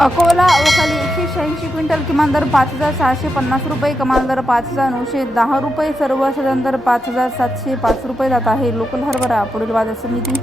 अकोला अवखाली एकशे शहाऐंशी क्विंटल किमान दर पाच हजार सहाशे पन्नास रुपये कमाल दर पाच हजार नऊशे दहा रुपये सर्वसाधारण दर पाच हजार सातशे पाच रुपये जात आहे. लोकल हरभरा पुढील बाजार समिती.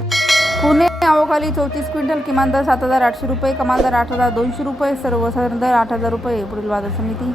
पुणे अवखाली चौतीस क्विंटल किमान दर सात हजार आठशे रुपये कमाल दर आठ हजार दोनशे रुपये सर्वसाधारण दर आठ हजार रुपये पुढील बाजार समिती.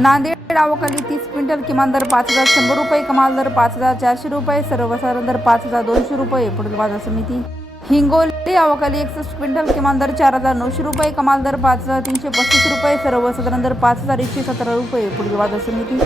नांदेड अवकाली तीस क्विंटल किमान दर पाच हजार शंभर रुपये कमाल दर पाच हजार चारशे रुपये सर्वसाधारण दर पाच हजार दोनशे रुपये पुढील बाजार समिती. हिंगोली अवकाली एकसष्ट क्विंटल किमान दर चार हजार नऊशे रुपये कमाल दर पाच हजार तीनशे पस्तीस रुपये सर्वसाधारण दर पाच हजार एकशे सतरा रुपये. पुढील बाजार समिती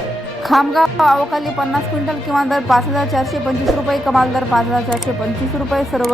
खामगाव अवकाली पन्नास क्विंटल किमान दर पाच हजार चारशे पंचवीस रुपये कमाल दर पाच हजार चारशे पंचवीस रुपये सर्व